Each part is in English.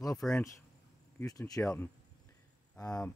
Hello friends, Houston Shelton. Um,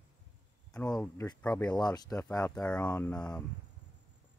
I know there's probably a lot of stuff out there on um,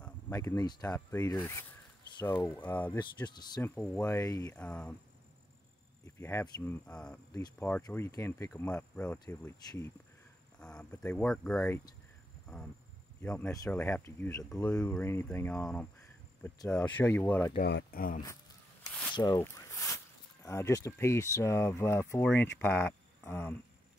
uh, making these type feeders. So uh, this is just a simple way, um, if you have some uh, these parts, or you can pick them up relatively cheap. Uh, but they work great. Um, you don't necessarily have to use a glue or anything on them. But uh, I'll show you what I got. Um, so uh, just a piece of uh, four inch pipe um,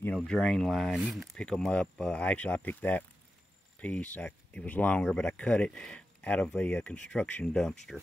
you know drain line you can pick them up uh, actually I picked that piece I, it was longer but I cut it out of a, a uh, construction dumpster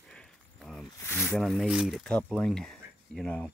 um, you're gonna need a coupling you know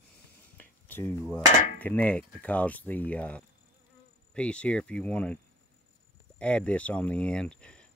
to uh, connect because the uh, piece here if you want to add this on the end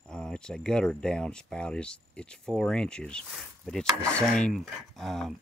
uh, it's a gutter downspout. It's, it's four inches, but it's the same um,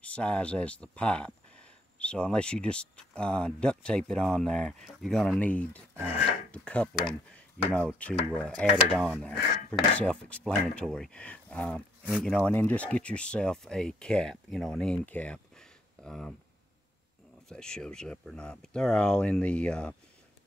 size as the pipe. So unless you just uh, duct tape it on there, you're going to need uh, the coupling, you know, to uh, add it on there. Pretty self-explanatory. Um, you know, and then just get yourself a cap, you know, an end cap. Um, if that shows up or not, but they're all in the uh,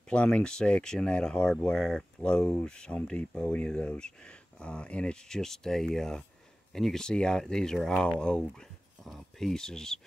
plumbing section at a hardware, Lowe's, Home Depot, any of those. Uh, and it's just a, uh, and you can see I, these are all old uh, pieces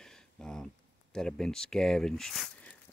um, that have been scavenged,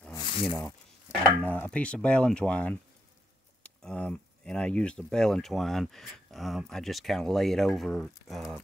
uh, you know, and uh, a piece of baling twine. Um, and I use the baling twine. Um, I just kind of lay it over uh,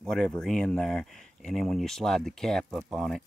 whatever in there, and then when you slide the cap up on it,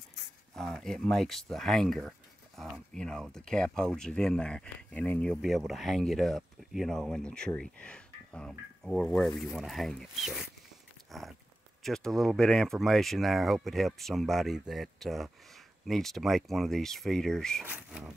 uh, it makes the hanger. Um, you know, the cap holds it in there, and then you'll be able to hang it up, you know, in the tree, um, or wherever you want to hang it. So, uh, just a little bit of information there. I hope it helps somebody that uh, needs to make one of these feeders, uh,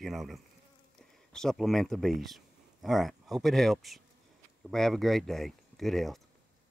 you know, to supplement the bees. All right. Hope it helps. Everybody have a great day. Good health.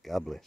God bless.